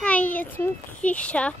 Hi, it's me, Kysha.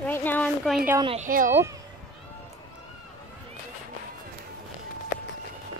Right now I'm going down a hill.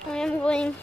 I am going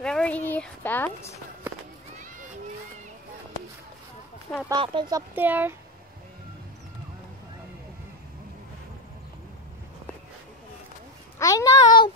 very fast. My papa's up there. I know.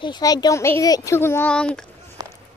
He said don't make it too long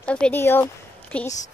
a video piece.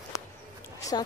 So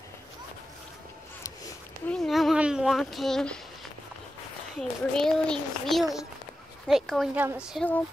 right now I'm walking. I really, really like going down this hill.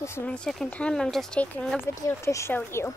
This is my second time. I'm just taking a video to show you.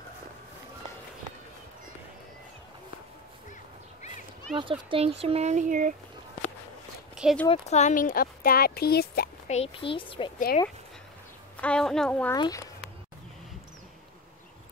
Lots of things around here. Kids were climbing up that piece, that gray piece right there. I don't know why.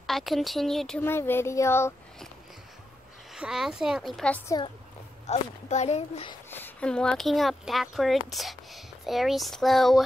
I continued to my video. I accidentally pressed a, a button. I'm walking up backwards, very slow.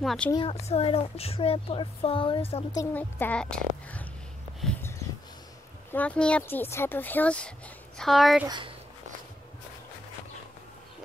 watching out so I don't trip or fall or something like that. Walking up these type of hills is hard.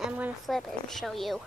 I'm gonna flip and show you.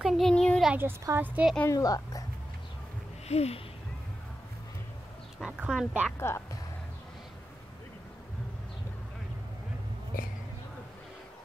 Continued, I just paused it and look. Hmm. I climbed back up.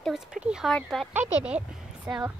It was pretty hard, but I did it. So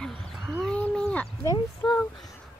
I'm climbing up very slow.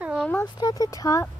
I'm almost at the top.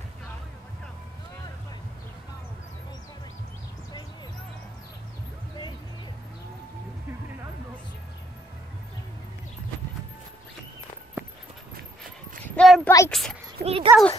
There are bikes. I need to go.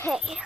Hey.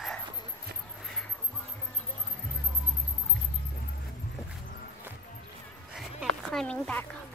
I'm climbing back up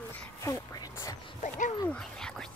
frontwards. But now I'm going backwards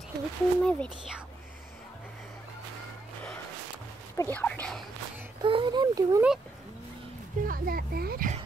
again. Taking my video. Pretty hard. But I'm doing it. Not that bad.